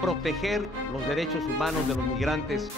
proteger los derechos humanos de los migrantes.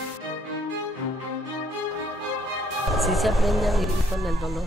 Sí se aprende a vivir con el dolor.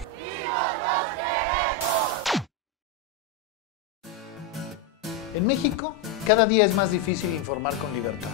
En México, cada día es más difícil informar con libertad.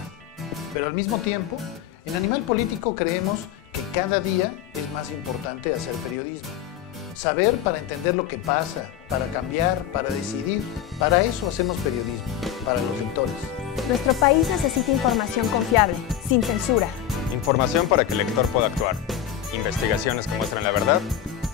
Pero al mismo tiempo, en Animal Político creemos que cada día es más importante hacer periodismo. Saber para entender lo que pasa, para cambiar, para decidir. Para eso hacemos periodismo, para los lectores. Nuestro país necesita información confiable, sin censura. Información para que el lector pueda actuar. Investigaciones que muestren la verdad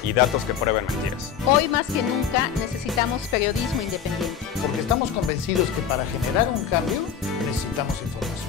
y datos que prueben mentiras. Hoy más que nunca necesitamos periodismo independiente. Porque estamos convencidos que para generar un cambio necesitamos información.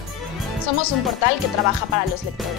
Somos un portal que trabaja para los lectores.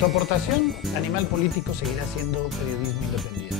Tu aportación, Animal Político seguirá siendo periodismo independiente.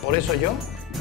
Por eso yo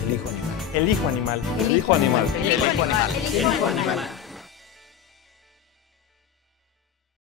elijo Animal. Elijo animal. Elijo animal. Elijo animal. Elijo animal.